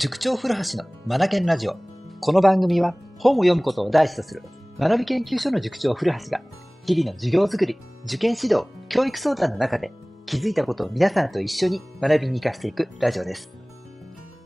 塾長古橋のマナケンラジオ。この番組は本を読むことを第一とする学び研究所の塾長古橋が日々の授業づくり、受験指導、教育相談の中で気づいたことを皆さんと一緒に学びに活かしていくラジオです。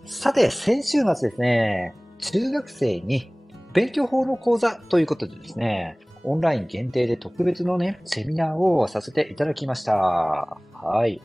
さて、先週末ですね、中学生に勉強法の講座ということでですね、オンライン限定で特別のね、セミナーをさせていただきました。はい。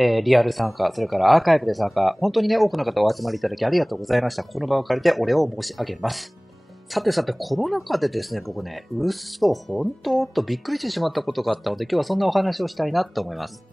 えー、リアル参加、それからアーカイブで参加、本当にね、多くの方お集まりいただきありがとうございました。この場を借りてお礼を申し上げます。さてさて、この中でですね、僕ね、嘘、本当とびっくりしてしまったことがあったので、今日はそんなお話をしたいなと思います。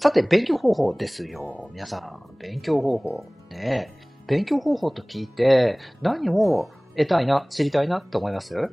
さて、勉強方法ですよ。皆さん、勉強方法。ね勉強方法と聞いて、何を得たいな、知りたいなと思います？例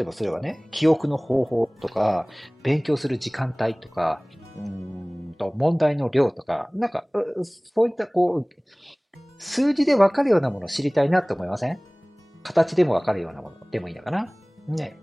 えばそれはね、記憶の方法とか、勉強する時間帯とか、うんと、問題の量とか、なんか、そういったこう、数字でわかるようなものを知りたいなって思いません？形でもわかるようなものでもいいのかな？ね。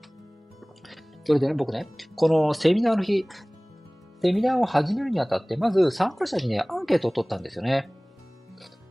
それでね、僕ね、このセミナーの日、セミナーを始めるにあたって、まず参加者にね、アンケートを取ったんですよね。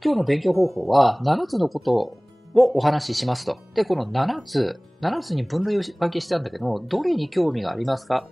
今日の勉強方法は7つのことをお話ししますと。で、この7つ、7つに分類を分けしたんだけども、どれに興味がありますか？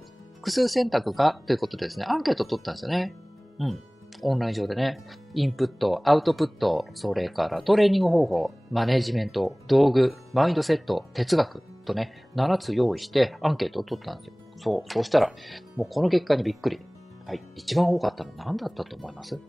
複数選択かということでですね、アンケートを取ったんですよね。うん。オンライン上でね、インプット、アウトプット、それからトレーニング方法、マネジメント、道具、マインドセット、哲学とね、7つ用意してアンケートを取ったんですよ。そう、そうしたら、もうこの結果にびっくり。はい、一番多かったのは何だったと思います？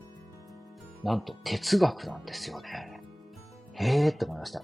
なんと哲学なんですよね。へえーって思いました。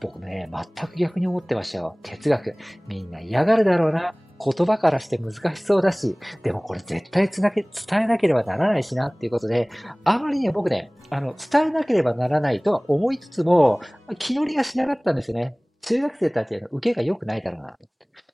僕ね、全く逆に思ってましたよ。哲学。みんな嫌がるだろうな。言葉からして難しそうだし、でもこれ絶対つなげ、伝えなければならないしなっていうことで、あまりに僕ね、あの、伝えなければならないとは思いつつも、気乗りがしなかったんですよね。中学生たちへの受けが良くないだろうな。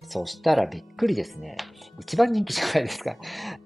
そしたらびっくりですね。一番人気じゃないですか。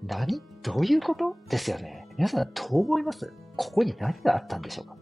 何？どういうこと？ですよね。皆さんどう思います？ここに何があったんでしょうか？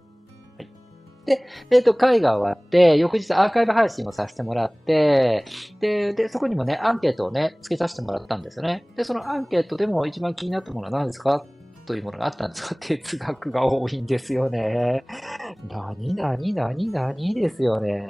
で、えっ、ー、と、会が終わって、翌日アーカイブ配信をさせてもらって、で、で、そこにもね、アンケートをね、付けさせてもらったんですよね。で、そのアンケートでも一番気になったものは何ですか？というものがあったんですが、哲学が多いんですよね。何、何、何、何ですよね。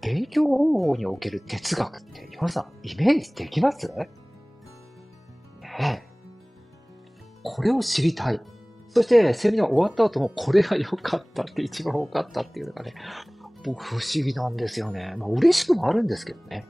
勉強方法における哲学って、皆さん、イメージできます？ねえ。これを知りたい。そして、セミナー終わった後も、これが良かったって一番多かったっていうのがね、僕不思議なんですよね。まあ嬉しくもあるんですけどね。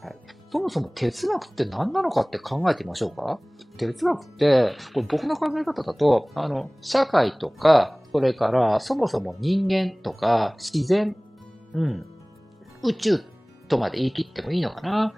はい。そもそも哲学って何なのかって考えてみましょうか哲学って、これ僕の考え方だと、あの、社会とか、それからそもそも人間とか自然、うん、宇宙とまで言い切ってもいいのかな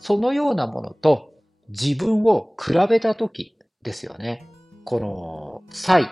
そのようなものと自分を比べたときですよね。この際、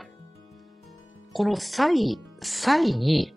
この際、際に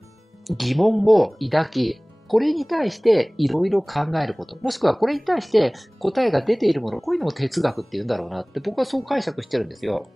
疑問を抱き、これに対していろいろ考えること、もしくはこれに対して答えが出ているもの、こういうのを哲学って言うんだろうなって僕はそう解釈してるんですよ。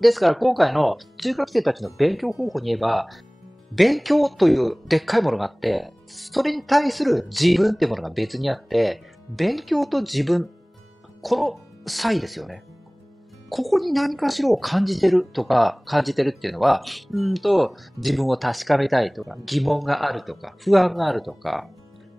ですから今回の中学生たちの勉強方法に言えば、勉強というでっかいものがあって、それに対する自分ってものが別にあって、勉強と自分、この差異ですよね。ここに何かしらを感じてるとか、感じてるっていうのは、うんと、自分を確かめたいとか、疑問があるとか、不安があるとか、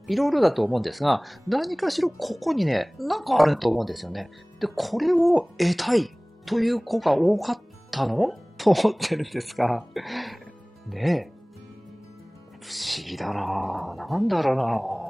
いろいろだと思うんですが、何かしらここにね、なんかあると思うんですよね。で、これを得たいという子が多かったの？と思ってるんですが、ねえ。不思議だなぁなんだろうなぁ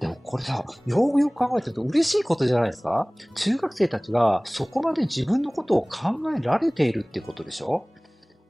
でもこれさ、よくよく考えてると嬉しいことじゃないですか？中学生たちがそこまで自分のことを考えられているっていうことでしょ？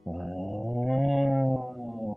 うーん。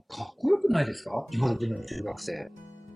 かっこよくないですか？今時の中学生。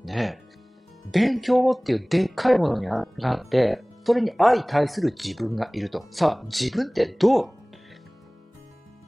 ね勉強っていうでっかいものになって、それに相対する自分がいると。さあ、自分ってどう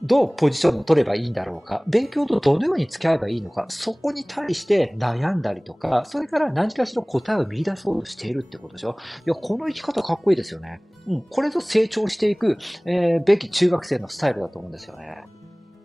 どうポジションを取ればいいんだろうか、勉強とどのように付き合えばいいのか、そこに対して悩んだりとか、それから何かしら答えを見出そうとしているってことでしょ？いや、この生き方かっこいいですよね。うん、これぞ成長していく、えー、べき中学生のスタイルだと思うんですよね。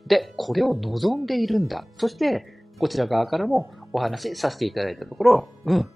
で、これを望んでいるんだ。そして、こちら側からもお話しさせていただいたところ、うん、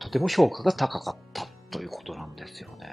とても評価が高かったということなんですよね。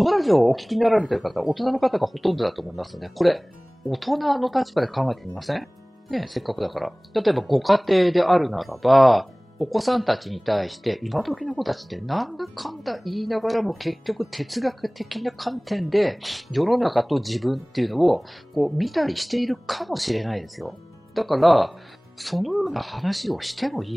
このラジオをお聞きになられてる方、大人の方がほとんどだと思いますので、これ、大人の立場で考えてみません？ね、せっかくだから。例えばご家庭であるならば、お子さんたちに対して、今時の子たちってなんだかんだ言いながらも結局哲学的な観点で世の中と自分っていうのをこう見たりしているかもしれないですよ。だから、そのような話をしてもい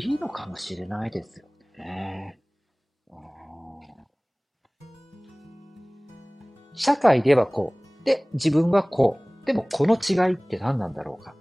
いのかもしれないですよね。社会ではこう。で、自分はこう。でもこの違いって何なんだろうか。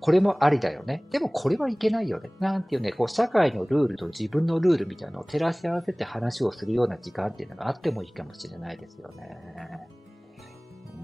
これもありだよね。でもこれはいけないよね。なんていうね、こう社会のルールと自分のルールみたいなのを照らし合わせて話をするような時間っていうのがあってもいいかもしれないですよね。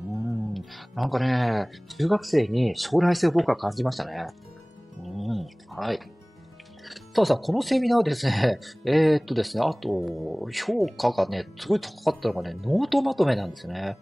うん。なんかね、中学生に将来性を僕は感じましたね。うん。はい。たださ、このセミナーですね、えー、っとですね、あと、評価がね、すごい高かったのがね、ノートまとめなんですよね。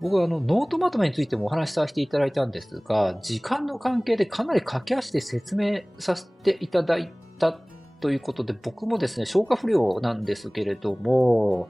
僕はあの、ノートまとめについてもお話しさせていただいたんですが、時間の関係でかなり駆け足で説明させていただいたということで、僕もですね、消化不良なんですけれども、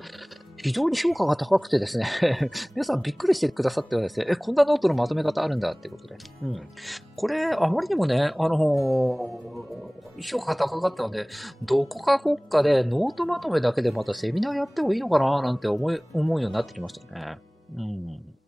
非常に評価が高くてですね 皆さんびっくりしてくださってはですね、え、こんなノートのまとめ方あるんだってことで。うん。これ、あまりにもね、あの、評価高かったので、どこかどっかでノートまとめだけでまたセミナーやってもいいのかななんて思い、思うようになってきましたね。うん。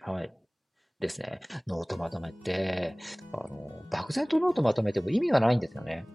はい。ですね。ノートまとめって、あの、漠然とノートまとめても意味がないんですよね。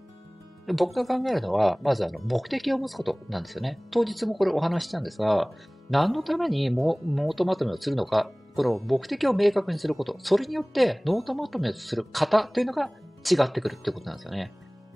僕が考えるのは、まずあの、目的を持つことなんですよね。当日もこれお話ししたんですが、何のためにノートまとめをするのか、この目的を明確にすること、それによってノートまとめをする方というのが違ってくるってことなんですよね。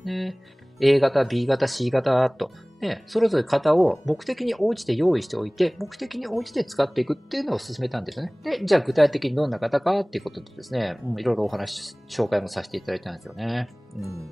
ね A 型、B 型、C 型と、ね、それぞれ型を目的に応じて用意しておいて、目的に応じて使っていくっていうのを進めたんですよね。で、じゃあ具体的にどんな方かっていうことでですね、うん、いろいろお話、紹介もさせていただいたんですよね。うん。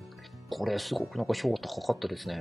これすごくなんか評価高かったですね。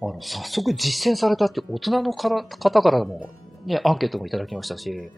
うん、あの、早速実践されたって大人の方からもね、アンケートもいただきましたし、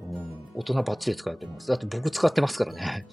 うん、大人バッチリ使えてます。だって僕使ってますからね。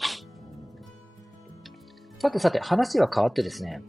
さてさて、話は変わってですね、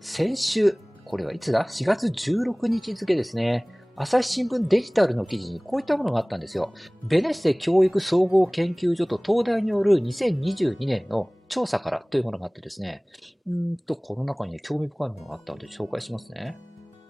先週、これはいつだ ?4 月16日付ですね。朝日新聞デジタルの記事にこういったものがあったんですよ。ベネッセ教育総合研究所と東大による2022年の調査からというものがあってですね。うんと、この中に、ね、興味深いものがあったので紹介しますね。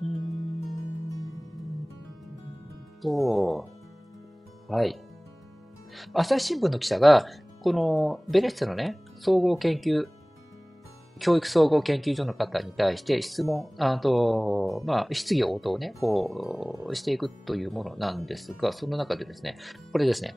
うーんと、はい。朝日新聞の記者が、このベネッセのね、総合研究教育総合研究所の方に対して質問、あと、まあ、質疑応答をね、こう、していくというものなんですが、その中でですね、これですね。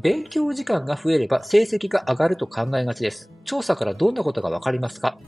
勉強時間が増えれば成績が上がると考えがちです。調査からどんなことがわかりますか？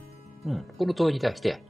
うん。この問いに対して、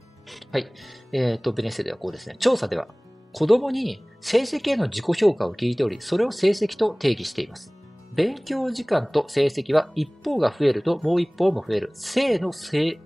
はい。えっ、ー、と、ベネッセではこうですね。調査では、子供に成績への自己評価を聞いており、それを成績と定義しています。勉強時間と成績は一方が増えるともう一方も増える正の相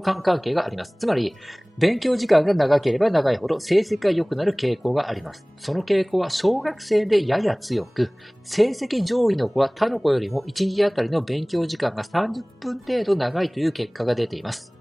関関係があります。つまり、勉強時間が長ければ長いほど成績が良くなる傾向があります。その傾向は小学生でやや強く、成績上位の子は他の子よりも1日あたりの勉強時間が30分程度長いという結果が出ています。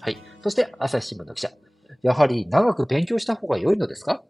はい。そして、朝日新聞の記者。やはり長く勉強した方が良いのですか？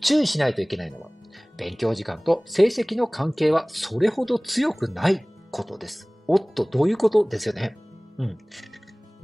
注意しないといけないのは、勉強時間と成績の関係はそれほど強くないことです。おっと、どういうことですよね。うん。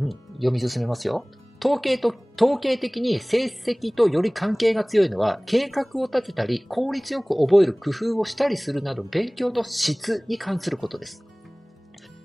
うん、読み進めますよ。統計と、統計的に成績とより関係が強いのは、計画を立てたり、効率よく覚える工夫をしたりするなど、勉強の質に関することです。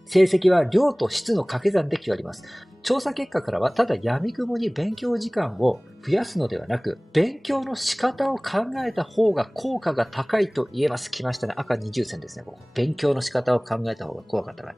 成績は量と質の掛け算で決まります。調査結果からは、ただ闇雲に勉強時間を増やすのではなく、勉強の仕方を考えた方が効果が高いと言えます。来ましたね。赤20線ですね。ここ勉強の仕方を考えた方が効果が高い。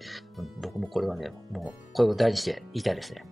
僕もこれはね、もう、これを大事にして言いたいですね。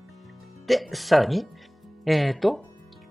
で、さらに、えっ、ー、と、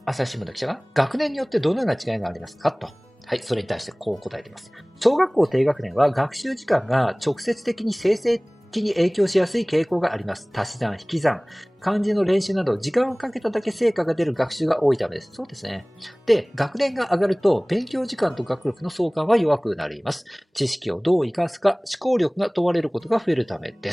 朝日新聞の記者が、学年によってどのような違いがありますかと。はい、それに対してこう答えています。小学校低学年は学習時間が直接的に生成気に影響しやすい傾向があります。足し算、引き算、漢字の練習など、時間をかけただけ成果が出る学習が多いためです。そうですね。で、学年が上がると、勉強時間と学力の相関は弱くなります。知識をどう活かすか、思考力が問われることが増えるためで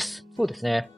す。そうですね。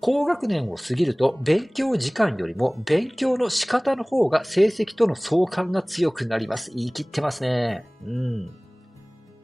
高学年を過ぎると勉強時間よりも勉強の仕方の方が成績との相関が強くなります。言い切ってますね。うん。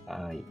はい。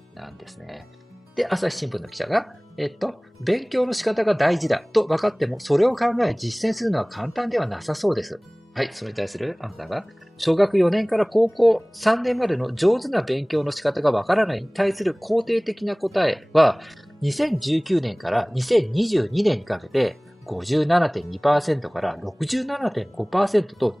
なんですね。で、朝日新聞の記者が、えっと、勉強の仕方が大事だと分かっても、それを考え実践するのは簡単ではなさそうです。はい、それに対するあなたが、小学4年から高校3年までの上手な勉強の仕方がわからないに対する肯定的な答えは、2019年から2022年にかけて57.2%から67.5%と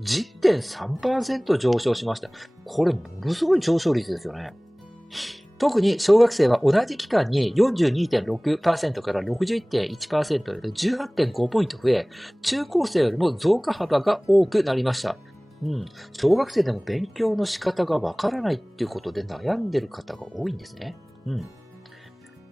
10.3%上昇しました。これものすごい上昇率ですよね。特に小学生は同じ期間に42.6%から61.1%で18.5ポイント増え、中高生よりも増加幅が多くなりました。うん。小学生でも勉強の仕方がわからないっていうことで悩んでる方が多いんですね。うん。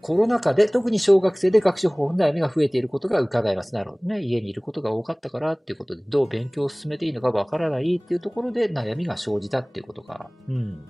コロナ禍で特に小学生で学習法の悩みが増えていることが伺えます。なるほどね。家にいることが多かったからっていうことで、どう勉強を進めていいのかわからないっていうところで悩みが生じたっていうことか。うん。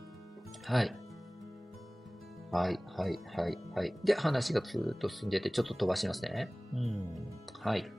はい。はい、はい、はい、はい。で、話がずっと進んでて、ちょっと飛ばしますね。うん。はい。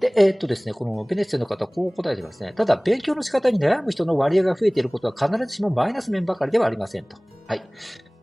で、えー、っとですね、このベネッセの方はこう答えてますね。ただ、勉強の仕方に悩む人の割合が増えていることは必ずしもマイナス面ばかりではありませんと。はい。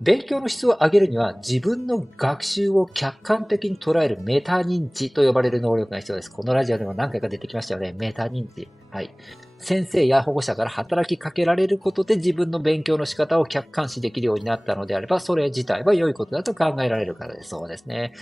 勉強の質を上げるには自分の学習を客観的に捉えるメタ認知と呼ばれる能力が必要です。このラジオでも何回か出てきましたよね。メタ認知。はい。先生や保護者から働きかけられることで自分の勉強の仕方を客観視できるようになったのであれば、それ自体は良いことだと考えられるからです。そうですね。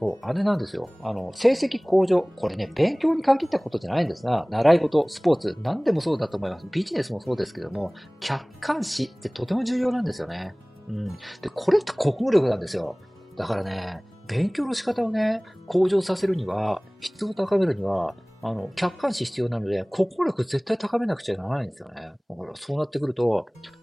そう、あれなんですよ。あの、成績向上。これね、勉強に限ったことじゃないんですが、習い事、スポーツ、何でもそうだと思います。ビジネスもそうですけども、客観視ってとても重要なんですよね。うん。で、これって国語力なんですよ。だからね、勉強の仕方をね、向上させるには、質を高めるには、あの、客観視必要なので、国語力絶対高めなくちゃならないんですよね。だからそうなってくると、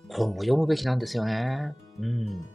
本を読むべきなんですよね。うん。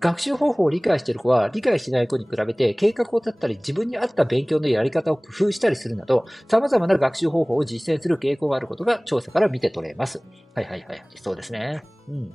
学習方法を理解している子は理解しない子に比べて計画を立ったり自分に合った勉強のやり方を工夫したりするなど様々な学習方法を実践する傾向があることが調査から見て取れます。はいはいはい。そうですね。うん。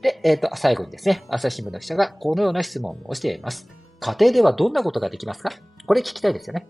で、えっ、ー、と、最後にですね、朝日新聞の記者がこのような質問をしています。家庭ではどんなことができますか？これ聞きたいですよね。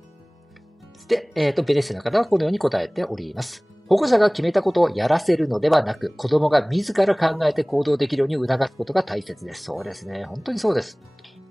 で、えっ、ー、と、ベネッセの方はこのように答えております。保護者が決めたことをやらせるのではなく、子供が自ら考えて行動できるように促すことが大切です。そうですね。本当にそうです。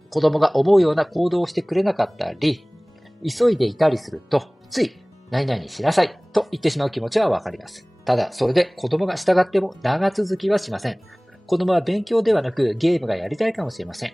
子供が思うような行動をしてくれなかったり、急いでいたりすると、つい、何々しなさいと言ってしまう気持ちはわかります。ただ、それで子供が従っても長続きはしません。子供は勉強ではなくゲームがやりたいかもしれません。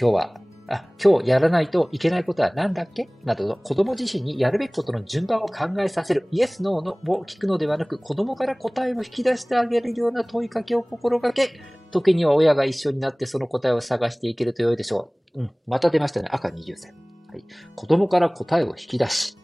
今日は、あ、今日やらないといけないことは何だっけ？など子供自身にやるべきことの順番を考えさせる、イエス、ノーのを聞くのではなく、子供から答えを引き出してあげるような問いかけを心がけ、時には親が一緒になってその答えを探していけると良いでしょう。うん、また出ましたね。赤20線。はい。子供から答えを引き出し、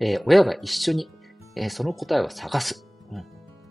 えー、親が一緒に、えー、その答えを探す。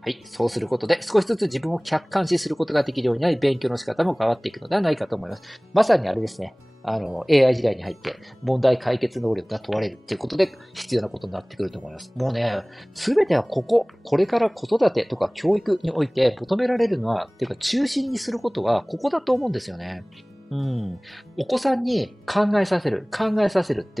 はい。そうすることで少しずつ自分を客観視することができるようになり、勉強の仕方も変わっていくのではないかと思います。まさにあれですね。あの、AI 時代に入って問題解決能力が問われるっていうことで必要なことになってくると思います。もうね、すべてはここ、これから子育てとか教育において求められるのは、っていうか中心にすることはここだと思うんですよね。うん。お子さんに考えさせる、考えさせるって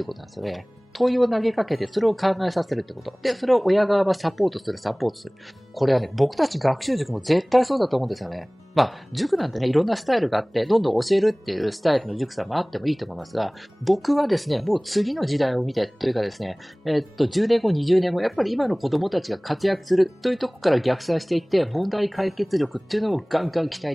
いうことなんですよね。問いを投げかけて、それを考えさせるってこと。で、それを親側はサポートする、サポートする。これはね、僕たち学習塾も絶対そうだと思うんですよね。まあ、塾なんてね、いろんなスタイルがあって、どんどん教えるっていうスタイルの塾さんもあってもいいと思いますが、僕はですね、もう次の時代を見て、というかですね、えー、っと、10年後、20年後、やっぱり今の子供たちが活躍するというところから逆算していって、問題解決力っていうのをガンガン鍛え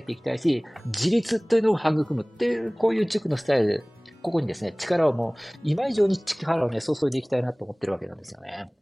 ていきたいし、自立というのを育むっていう、こういう塾のスタイルここにですね、力をもう、今以上に力をね、注いでいきたいなと思ってるわけなんですよね。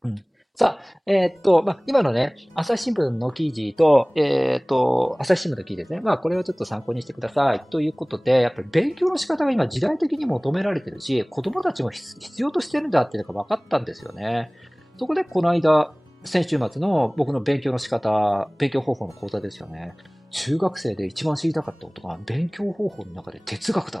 うん。さあ、えー、っと、まあ、今のね、朝日新聞の記事と、えー、っと、朝日新聞の記事ですね。まあ、これをちょっと参考にしてください。ということで、やっぱり勉強の仕方が今時代的に求められてるし、子供たちも必要としてるんだっていうのが分かったんですよね。そこで、この間、先週末の僕の勉強の仕方、勉強方法の講座ですよね。中学生で一番知りたかったことが勉強方法の中で哲学だ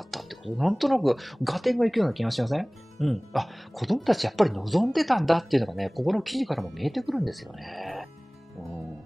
ったってこと、なんとなく合点がいくような気がしません？うん。あ、子供たちやっぱり望んでたんだっていうのがね、ここの記事からも見えてくるんですよね。うん。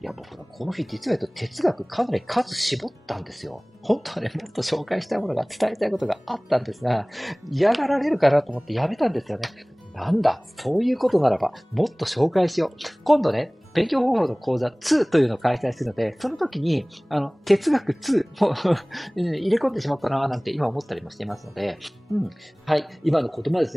いや、僕はこの日実は言うと哲学かなり数絞ったんですよ。本当はね、もっと紹介したいものが伝えたいことがあったんですが、嫌がられるかなと思ってやめたんですよね。なんだ、そういうことならば、もっと紹介しよう。今度ね、勉強方法の講座2というのを開催するので、その時に、あの、哲学2も 入れ込んでしまったななんて今思ったりもしていますので、うん。はい。今の言葉です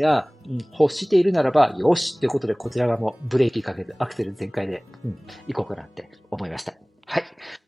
が、うん、欲しているならば、よしということで、こちら側もブレーキかけず、アクセル全開で、うん、行こうかなって思いました。はい。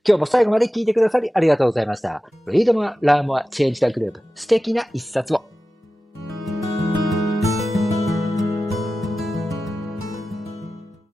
今日も最後まで聞いてくださりありがとうございました。Read more, learn more, change the group. 素敵な一冊を。